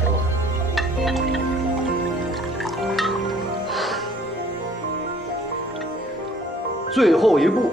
给我。最后一步，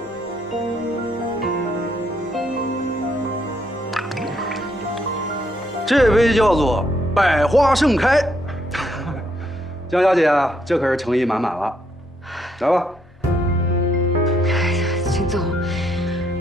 这杯叫做百花盛开。江小姐，这可是诚意满满了，来吧。秦总，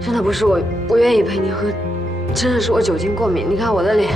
真的不是我不愿意陪你喝，真的是我酒精过敏。你看我的脸。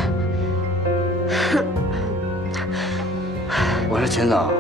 我说秦总，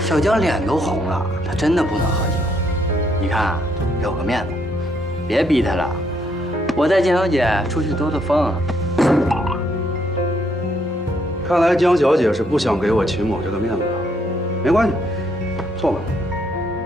小江脸都红了，他真的不能喝酒。你看，给我个面子，别逼他了。我带江小姐出去兜兜风。看来江小姐是不想给我秦某这个面子了，没关系，坐吧。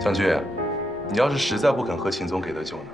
将军，你要是实在不肯喝秦总给的酒呢，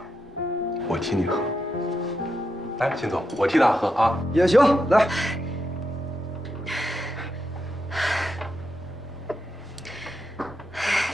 我替你喝。来，秦总，我替他喝啊。也行，来。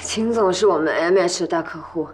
秦总是我们 M H 的大客户，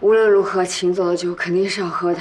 无论如何，秦总的酒肯定是要喝的。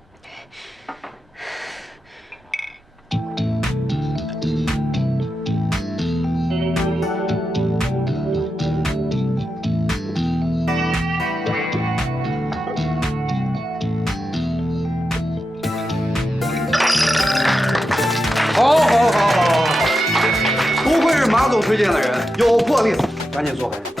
总推荐的人，有魄力，赶紧做，赶紧做。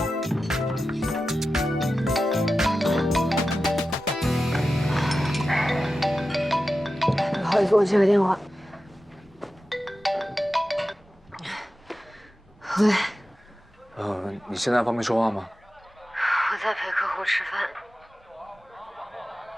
不好意思，我接个电话。喂，呃，你现在方便说话吗？我在陪客户吃饭。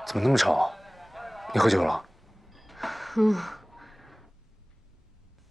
怎么那么吵？你喝酒了？嗯，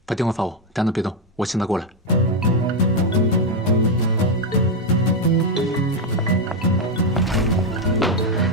把电话发我，单独别动，我现在过来。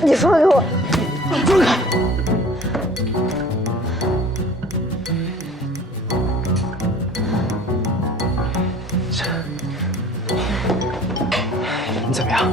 你说给我，放开！你怎么样？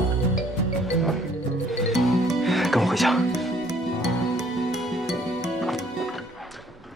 跟我回家。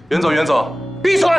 袁总，袁总，闭嘴！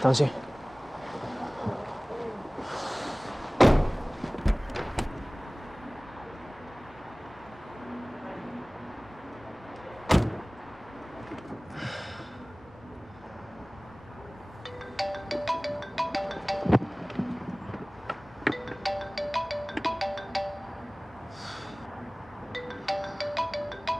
当心！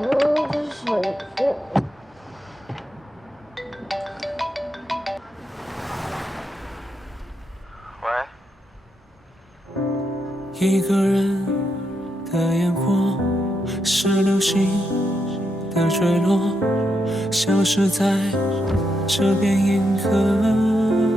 喂一个人的烟火，是流星的坠落，消失在这片银河。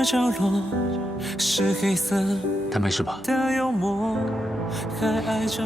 的角落，是黑色他没事吧？的幽默，还爱着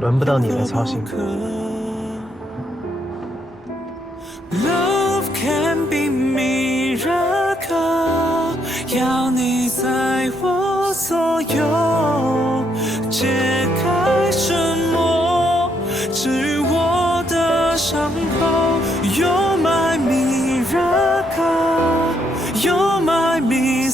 轮不到你来操心。Love can be miracle，要你在我左右，解开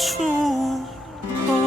出口。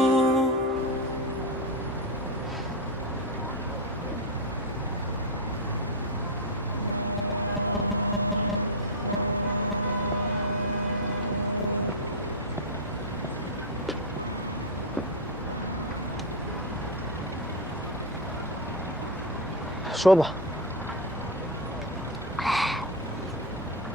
说吧，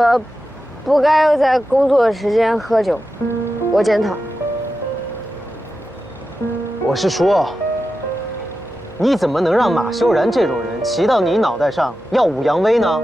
我不该在工作时间喝酒，我检讨。我是说，你怎么能让马修然这种人骑到你脑袋上耀武扬威呢？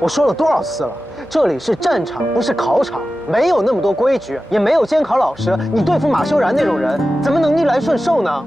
我说了多少次了，这里是战场，不是考场，没有那么多规矩，也没有监考老师。你对付马修然那种人，怎么能逆来顺受呢？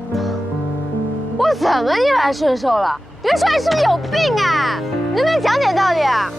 我怎么逆来顺受了？袁帅是不是有病啊？能不能讲点道理啊？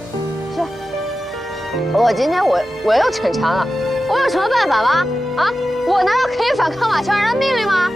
我今天我我又逞强了，我有什么办法吗？啊，我难道可以反抗马乔然的命令吗？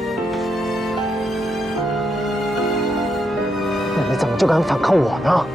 那你怎么就敢反抗我呢？